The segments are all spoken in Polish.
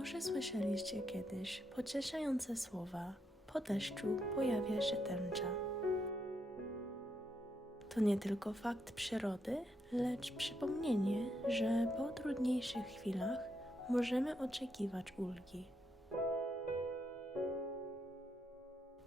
Może słyszeliście kiedyś pocieszające słowa: Po deszczu pojawia się tęcza. To nie tylko fakt przyrody, lecz przypomnienie, że po trudniejszych chwilach możemy oczekiwać ulgi.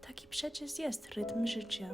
Taki przecież jest rytm życia.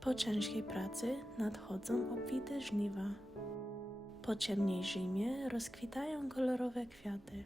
Po ciężkiej pracy nadchodzą obfite żniwa. Po ciemnej zimie rozkwitają kolorowe kwiaty.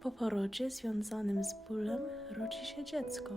Po porodzie związanym z bólem rodzi się dziecko.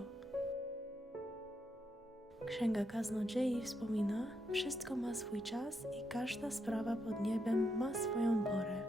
Księga Kaznodziei wspomina, wszystko ma swój czas i każda sprawa pod niebem ma swoją porę.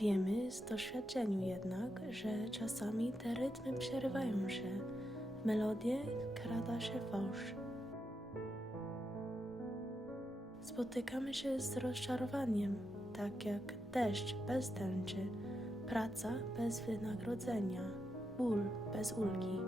Wiemy z doświadczeniu jednak, że czasami te rytmy przerywają się, w melodię krada się fałsz. Spotykamy się z rozczarowaniem, tak jak deszcz bez tęczy, praca bez wynagrodzenia, ból bez ulgi.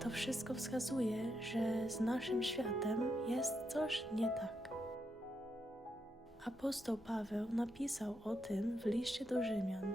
To wszystko wskazuje, że z naszym światem jest coś nie tak. Apostoł Paweł napisał o tym w liście do Rzymian.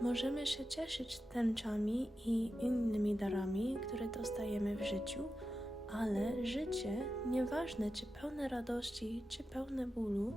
Możemy się cieszyć tęczami i innymi darami, które dostajemy w życiu, ale życie, nieważne czy pełne radości, czy pełne bólu,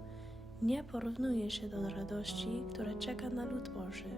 nie porównuje się do radości, która czeka na lud Boży.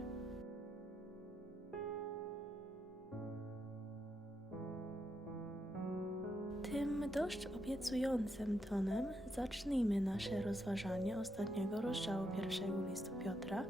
Tym dość obiecującym tonem zacznijmy nasze rozważanie ostatniego rozdziału pierwszego listu Piotra,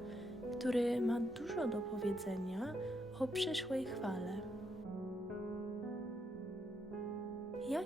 który ma dużo do powiedzenia o przyszłej chwale.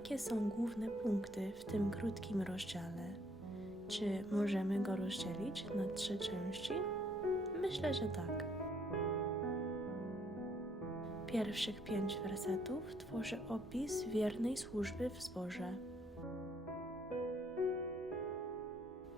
Jakie są główne punkty w tym krótkim rozdziale? Czy możemy go rozdzielić na trzy części? Myślę, że tak. Pierwszych pięć wersetów tworzy opis wiernej służby w zborze.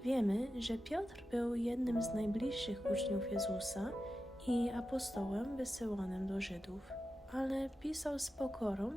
Wiemy, że Piotr był jednym z najbliższych uczniów Jezusa i apostołem wysyłanym do Żydów, ale pisał z pokorą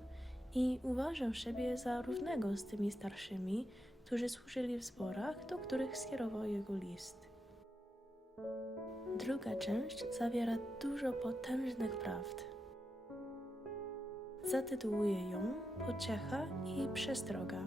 i uważał siebie za równego z tymi starszymi, którzy służyli w zborach, do których skierował jego list. Druga część zawiera dużo potężnych prawd. Zatytułuję ją Pociecha i przestroga.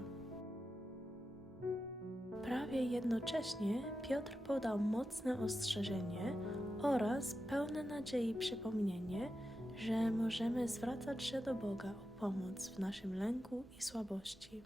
Prawie jednocześnie Piotr podał mocne ostrzeżenie oraz pełne nadziei przypomnienie, że możemy zwracać się do Boga o pomoc w naszym lęku i słabości.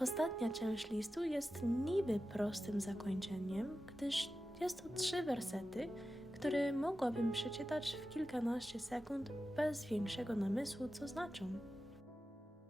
Ostatnia część listu jest niby prostym zakończeniem, gdyż jest to trzy wersety, które mogłabym przeczytać w kilkanaście sekund bez większego namysłu, co znaczą.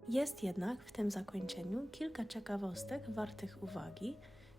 Jest jednak w tym zakończeniu kilka ciekawostek wartych uwagi,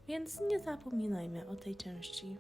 więc nie zapominajmy o tej części.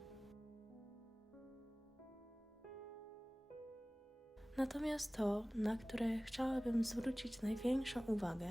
Natomiast to, na które chciałabym zwrócić największą uwagę,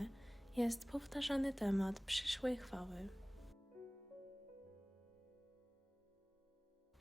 jest powtarzany temat przyszłej chwały.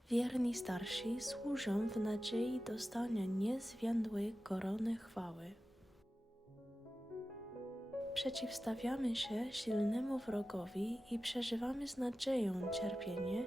Wierni starsi służą w nadziei dostania niezwiędłej korony chwały. Przeciwstawiamy się silnemu wrogowi i przeżywamy z nadzieją cierpienie,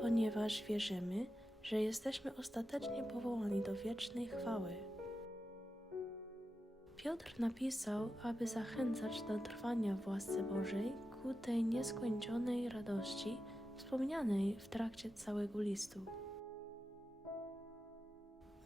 ponieważ wierzymy, że jesteśmy ostatecznie powołani do wiecznej chwały. Piotr napisał, aby zachęcać do trwania w łasce Bożej ku tej nieskończonej radości wspomnianej w trakcie całego listu.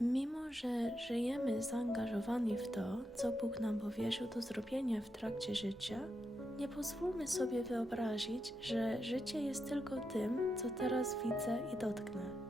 Mimo, że żyjemy zaangażowani w to, co Bóg nam powierzył do zrobienia w trakcie życia, nie pozwólmy sobie wyobrazić, że życie jest tylko tym, co teraz widzę i dotknę.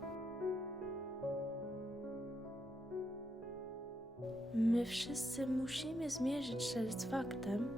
My wszyscy musimy zmierzyć się z faktem,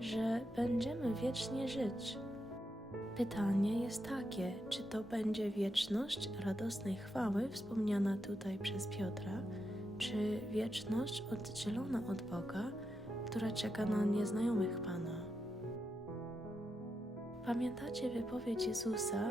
że będziemy wiecznie żyć. Pytanie jest takie, czy to będzie wieczność radosnej chwały wspomniana tutaj przez Piotra, czy wieczność oddzielona od Boga, która czeka na nieznajomych Pana. Pamiętacie wypowiedź Jezusa?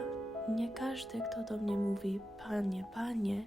Nie każdy, kto do mnie mówi, Panie, Panie,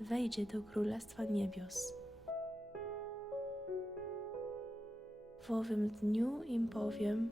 wejdzie do Królestwa Niebios. W owym dniu im powiem: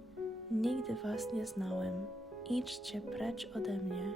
Nigdy was nie znałem, idźcie precz ode mnie.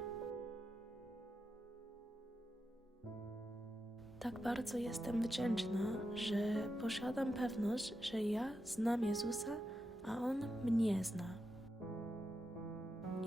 Tak bardzo jestem wdzięczna, że posiadam pewność, że ja znam Jezusa, a On mnie zna.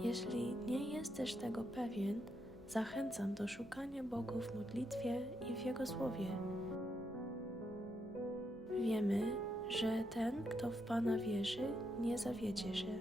Jeśli nie jesteś tego pewien, zachęcam do szukania Bogu w modlitwie i w Jego słowie. Wiemy, że ten, kto w Pana wierzy, nie zawiedzie się.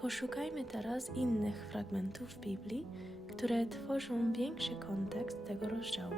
Poszukajmy teraz innych fragmentów Biblii, które tworzą większy kontekst tego rozdziału.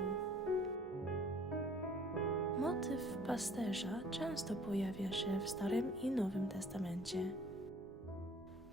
Motyw pasterza często pojawia się w Starym i Nowym Testamencie.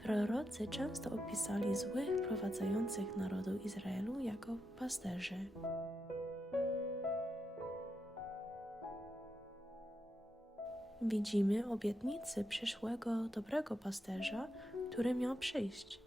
Prorocy często opisali złych prowadzających narodu Izraelu jako pasterzy. Widzimy obietnicy przyszłego dobrego pasterza, który miał przyjść.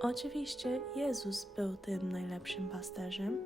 Oczywiście Jezus był tym najlepszym pasterzem,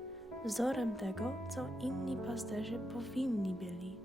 wzorem tego, co inni pasterze powinni byli.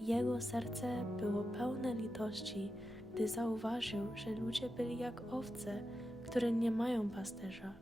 Jego serce było pełne litości, gdy zauważył, że ludzie byli jak owce, które nie mają pasterza.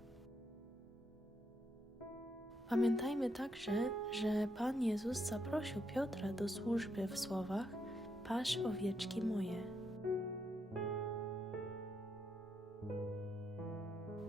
Pamiętajmy także, że Pan Jezus zaprosił Piotra do służby w słowach: Paś owieczki moje.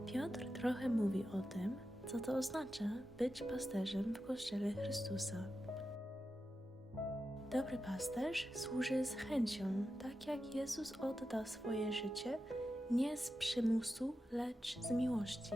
Piotr trochę mówi o tym, co to oznacza być pasterzem w Kościele Chrystusa. Dobry pasterz służy z chęcią, tak jak Jezus odda swoje życie nie z przymusu, lecz z miłości.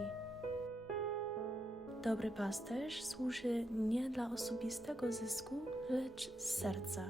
Dobry pasterz służy nie dla osobistego zysku, lecz z serca.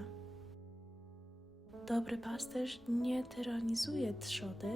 Dobry pasterz nie tyranizuje trzody,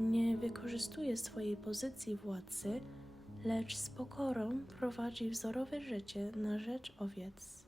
nie wykorzystuje swojej pozycji władcy, lecz z pokorą prowadzi wzorowe życie na rzecz owiec.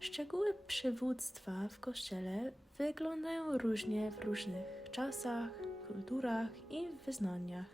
Szczegóły przywództwa w kościele wyglądają różnie w różnych czasach, kulturach i wyznaniach.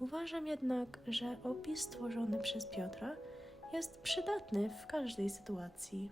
Uważam jednak, że opis stworzony przez Piotra jest przydatny w każdej sytuacji.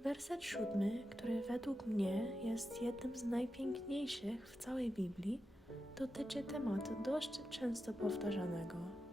Werset siódmy, który według mnie jest jednym z najpiękniejszych w całej Biblii, dotyczy tematu dość często powtarzanego.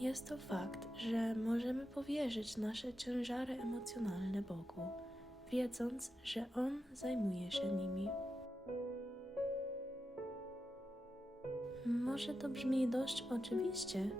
Jest to fakt, że możemy powierzyć nasze ciężary emocjonalne Bogu, wiedząc, że On zajmuje się nimi. Może to brzmi dość oczywiście,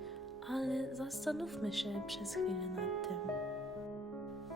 ale zastanówmy się przez chwilę nad tym.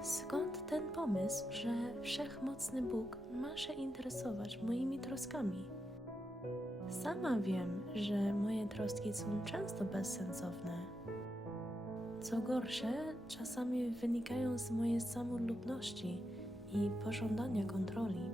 Skąd ten pomysł, że wszechmocny Bóg ma się interesować moimi troskami? Sama wiem, że moje troski są często bezsensowne. Co gorsze, czasami wynikają z mojej samolubności i pożądania kontroli.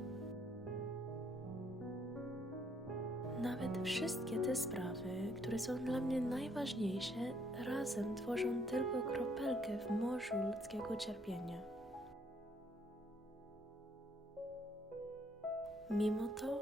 Nawet wszystkie te sprawy, które są dla mnie najważniejsze, razem tworzą tylko kropelkę w morzu ludzkiego cierpienia. Mimo to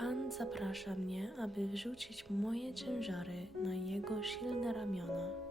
Pan zaprasza mnie, aby wrzucić moje ciężary na Jego silne ramiona.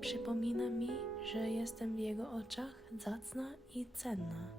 Przypomina mi, że jestem w Jego oczach zacna i cenna.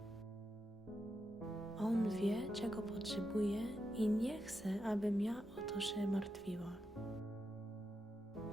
On wie, czego potrzebuję i nie chce, abym ja o to się martwiła.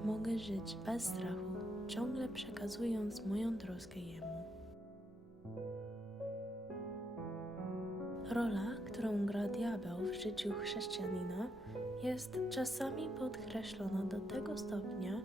Mogę żyć bez strachu, ciągle przekazując moją troskę Jemu. Rola, którą gra diabeł w życiu chrześcijanina, jest czasami podkreślona do tego stopnia,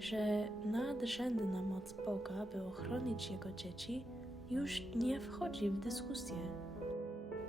że nadrzędna moc Boga, by ochronić Jego dzieci, już nie wchodzi w dyskusję.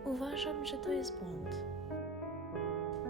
Uważam, że to jest błąd.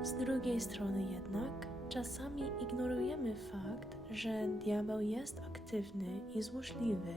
Z drugiej strony jednak, czasami ignorujemy fakt, że diabeł jest aktywny i złośliwy,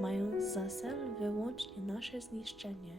mając za cel wyłącznie nasze zniszczenie.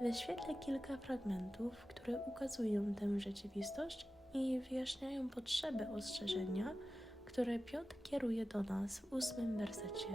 Wyświetlę kilka fragmentów, które ukazują tę rzeczywistość i wyjaśniają potrzebę ostrzeżenia które Piotr kieruje do nas w ósmym wersecie.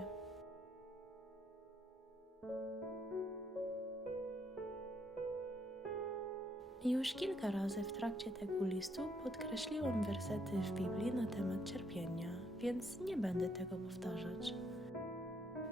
Już kilka razy w trakcie tego listu podkreśliłam wersety w Biblii na temat cierpienia, więc nie będę tego powtarzać.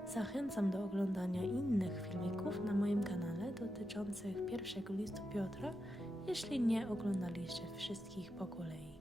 Zachęcam do oglądania innych filmików na moim kanale dotyczących pierwszego listu Piotra, jeśli nie oglądaliście wszystkich po kolei.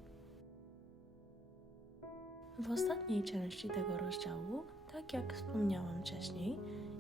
W ostatniej części tego rozdziału, tak jak wspomniałam wcześniej,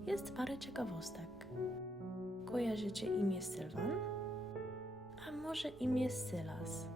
jest parę ciekawostek. Kojarzycie imię Sylwan? A może imię Sylas?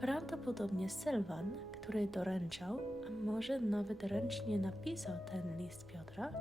Prawdopodobnie Sylwan, który doręczał, a może nawet ręcznie napisał ten list Piotra,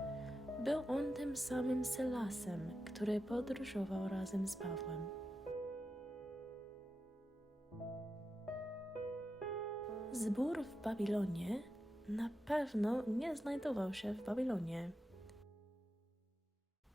był on tym samym Sylasem, który podróżował razem z Pawłem. Zbór w Babilonie na pewno nie znajdował się w Babilonie.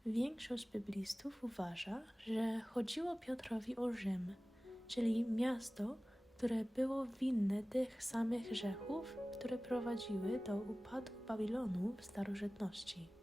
Większość biblistów uważa, że chodziło Piotrowi o Rzym, czyli miasto, które było winne tych samych grzechów, które prowadziły do upadku Babilonu w starożytności.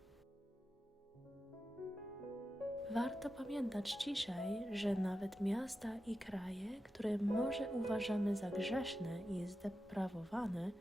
Warto pamiętać dzisiaj, że nawet miasta i kraje, które może uważamy za grzeszne i zdeprawowane,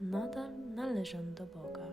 nadal należą do Boga.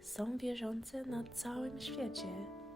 Są wierzące na całym świecie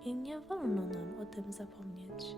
i nie wolno nam o tym zapomnieć.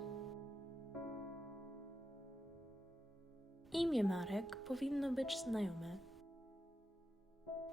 Imię Marek powinno być znajome.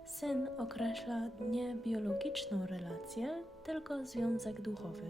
Syn określa nie biologiczną relację, tylko związek duchowy.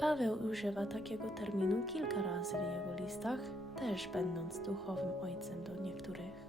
Paweł używa takiego terminu kilka razy w jego listach, też będąc duchowym ojcem do niektórych.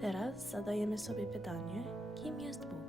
Teraz zadajemy sobie pytanie, kim jest Bóg?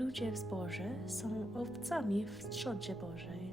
Ludzie w zborze są owcami w strzodzie Bożej.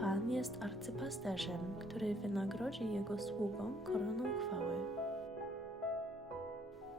Pan jest arcypasterzem, który wynagrodzi jego sługom koroną chwały.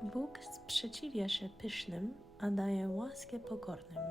Bóg sprzeciwia się pysznym, a daje łaskę pokornym.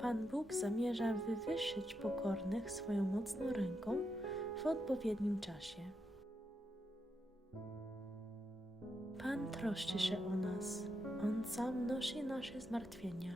Pan Bóg zamierza wywyższyć pokornych swoją mocną ręką w odpowiednim czasie. Pan troszczy się o nas, On sam nosi nasze zmartwienia.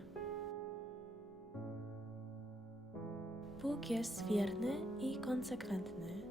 Bóg jest wierny i konsekwentny.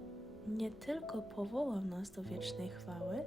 Nie tylko powołał nas do wiecznej chwały,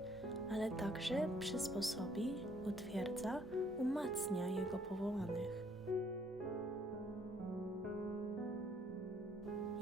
ale także przysposobi, utwierdza, umacnia Jego powołanych.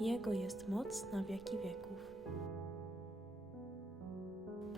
Jego jest moc na wieki wieków.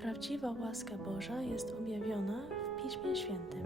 Prawdziwa łaska Boża jest objawiona w Piśmie Świętym.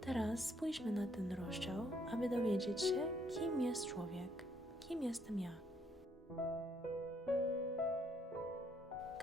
Teraz spójrzmy na ten rozdział, aby dowiedzieć się, kim jest człowiek, kim jestem ja.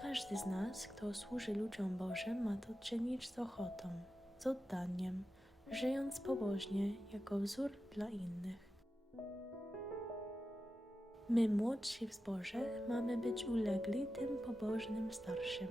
Każdy z nas, kto służy ludziom Bożym, ma to czynić z ochotą, z oddaniem, żyjąc pobożnie jako wzór dla innych. My, młodsi w zborze, mamy być ulegli tym pobożnym starszym.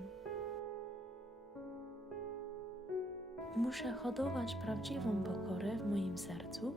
Muszę hodować prawdziwą pokorę w moim sercu,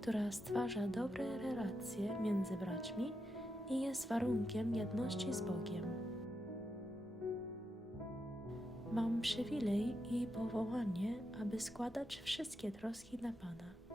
która stwarza dobre relacje między braćmi i jest warunkiem jedności z Bogiem. Mam przywilej i powołanie, aby składać wszystkie troski na Pana.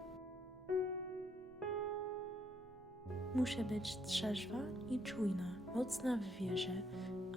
Muszę być trzeźwa i czujna, mocna w wierze,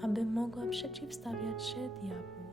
aby mogła przeciwstawiać się diabłu.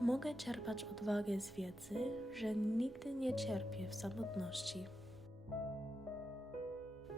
Mogę czerpać odwagę z wiedzy, że nigdy nie cierpię w samotności.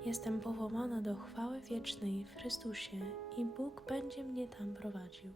Jestem powołana do chwały wiecznej w Chrystusie i Bóg będzie mnie tam prowadził.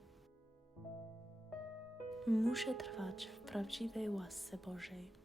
Muszę trwać w prawdziwej łasce Bożej.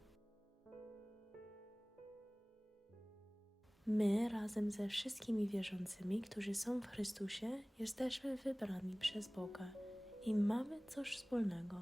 My, razem ze wszystkimi wierzącymi, którzy są w Chrystusie, jesteśmy wybrani przez Boga i mamy coś wspólnego.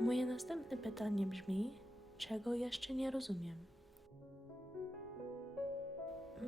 Moje następne pytanie brzmi: czego jeszcze nie rozumiem?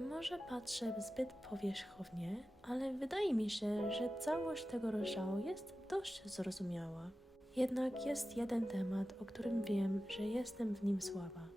Może patrzę zbyt powierzchownie, ale wydaje mi się, że całość tego rozdziału jest dość zrozumiała. Jednak jest jeden temat, o którym wiem, że jestem w nim słaba.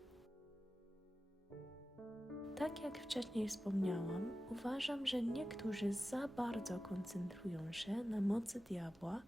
Tak jak wcześniej wspomniałam, uważam, że niektórzy za bardzo koncentrują się na mocy diabła,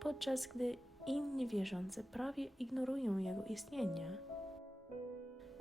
podczas gdy inni wierzący prawie ignorują jego istnienie.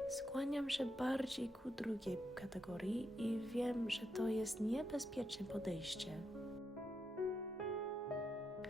Skłaniam się bardziej ku drugiej kategorii i wiem, że to jest niebezpieczne podejście.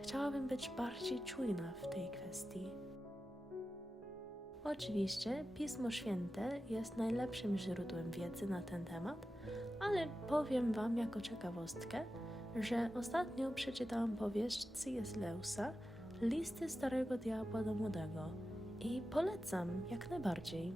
Chciałabym być bardziej czujna w tej kwestii. Oczywiście Pismo Święte jest najlepszym źródłem wiedzy na ten temat, ale powiem Wam jako ciekawostkę, że ostatnio przeczytałam powieść C.S. Lewisa Listy Starego Diabła do Młodego i polecam jak najbardziej.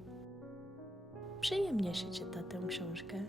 Przyjemnie się czyta tę książkę.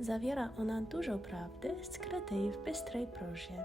Zawiera ona dużo prawdy skrytej w bystrej prozie.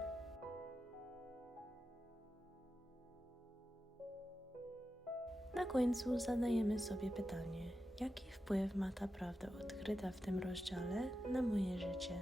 Końcu zadajemy sobie pytanie, jaki wpływ ma ta prawda odkryta w tym rozdziale na moje życie?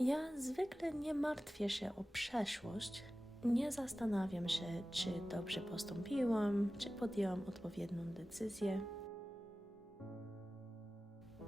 Ja zwykle nie martwię się o przeszłość, nie zastanawiam się, czy dobrze postąpiłam, czy podjęłam odpowiednią decyzję.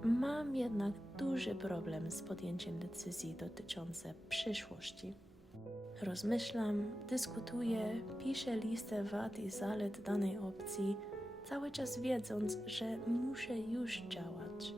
Mam jednak duży problem z podjęciem decyzji dotyczące przyszłości. Rozmyślam, dyskutuję, piszę listę wad i zalet danej opcji, cały czas wiedząc, że muszę już działać.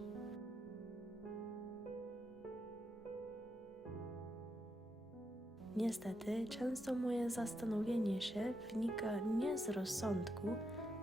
Niestety, często moje zastanowienie się wynika nie z rozsądku,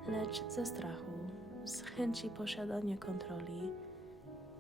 lecz ze strachu, z chęci posiadania kontroli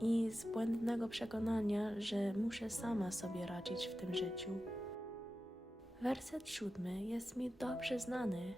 i z błędnego przekonania, że muszę sama sobie radzić w tym życiu. Werset siódmy jest mi dobrze znany.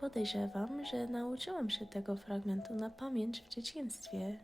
Podejrzewam, że nauczyłam się tego fragmentu na pamięć w dzieciństwie.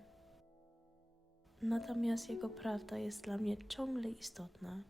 Natomiast jego prawda jest dla mnie ciągle istotna.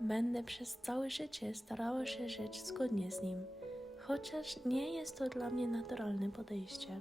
Będę przez całe życie starała się żyć zgodnie z nim, chociaż nie jest to dla mnie naturalne podejście.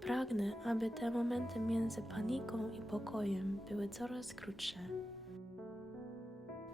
Pragnę, aby te momenty między paniką i pokojem były coraz krótsze.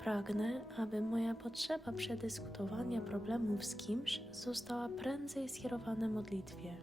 Pragnę, aby moja potrzeba przedyskutowania problemów z kimś została prędzej skierowana modlitwie.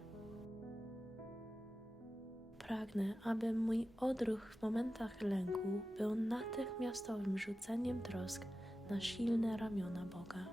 Pragnę, aby mój odruch w momentach lęku był natychmiastowym rzuceniem trosk na silne ramiona Boga.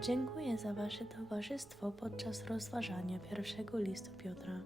Dziękuję za Wasze towarzystwo podczas rozważania pierwszego listu Piotra.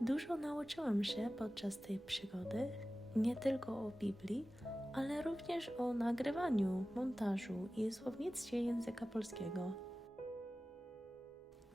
Dużo nauczyłam się podczas tej przygody, nie tylko o Biblii, ale również o nagrywaniu, montażu i słownictwie języka polskiego.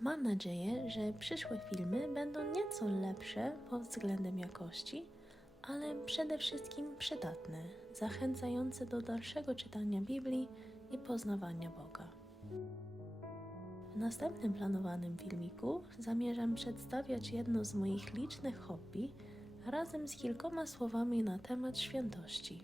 Mam nadzieję, że przyszłe filmy będą nieco lepsze pod względem jakości, ale przede wszystkim przydatne, zachęcające do dalszego czytania Biblii i poznawania Boga. W następnym planowanym filmiku zamierzam przedstawiać jedno z moich licznych hobby razem z kilkoma słowami na temat świętości.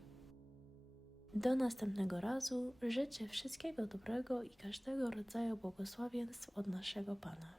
Do następnego razu życzę wszystkiego dobrego i każdego rodzaju błogosławieństw od naszego Pana.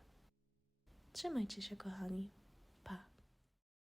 Trzymajcie się, kochani.